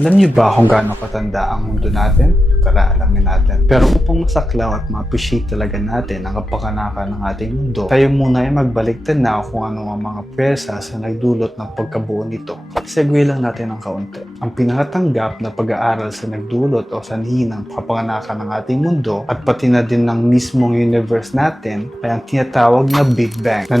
Alam niyo ba kung gaano katanda ang mundo natin? Tara, alamin natin. Pero upang masaklaw at ma-appreciate talaga natin ang kapakanakan ng ating mundo, tayo muna ay magbalik na kung ano ang mga pyesa sa nagdulot ng pagkabuo nito. Segue lang natin ng kaunti. Ang pinakatanggap na pag-aaral sa nagdulot o sanhi ng kapanganakan ng ating mundo at pati na din ng mismong universe natin ay ang tinatawag na Big Bang na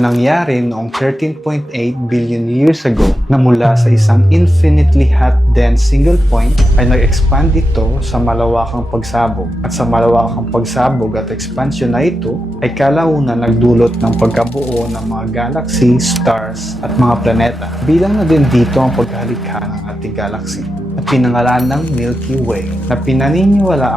nangyari noong 13.8 billion years ago na mula sa isang infinitely hot dense single point ay nag-expand ito sa malawakang pagsabog. At sa malawakang pagsabog at expansion na ito ay kalaunan nagdulot ng pagkabuo ng mga galaxy, stars at mga planeta. Bilang na din dito ang paghalikha ng ating galaxy na pinangalan ng Milky Way na pinaniniwala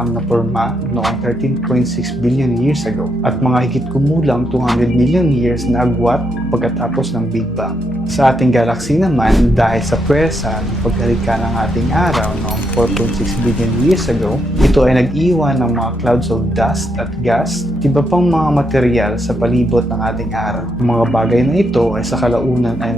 ang napurma noong 13.6 billion years ago at mga higit kumulang 200 million years na agwat pagkatapos ng Big Bang. Sa ating galaxy naman, dahil sa pwersa ng paghalika ng ating araw noong 4.6 billion years ago, ito ay nag-iwan ng mga clouds of dust at gas iba pang mga material sa palibot ng ating araw. Ang mga bagay na ito ay sa kalaunan ay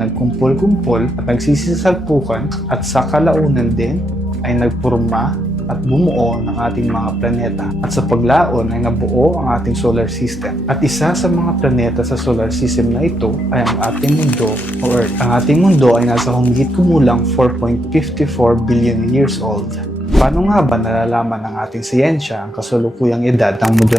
nagkumpol-kumpol at nagsisisalpukan at sa kalaunan din ay nagpurma at bumuo ng ating mga planeta. At sa paglaon ay nabuo ang ating solar system. At isa sa mga planeta sa solar system na ito ay ang ating mundo o Earth. Ang ating mundo ay nasa humigit kumulang 4.54 billion years old. Paano nga ba nalalaman ng ating siyensya ang kasulukuyang edad ng mundo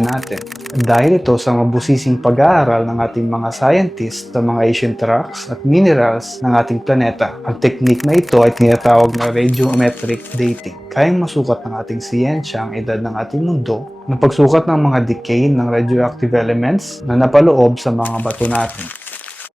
natin? Dahil ito sa mabusising pag-aaral ng ating mga scientists sa mga ancient rocks at minerals ng ating planeta. Ang teknik na ito ay tinatawag na radiometric dating. Kayang masukat ng ating siyensya ang edad ng ating mundo ng pagsukat ng mga decay ng radioactive elements na napaloob sa mga bato natin.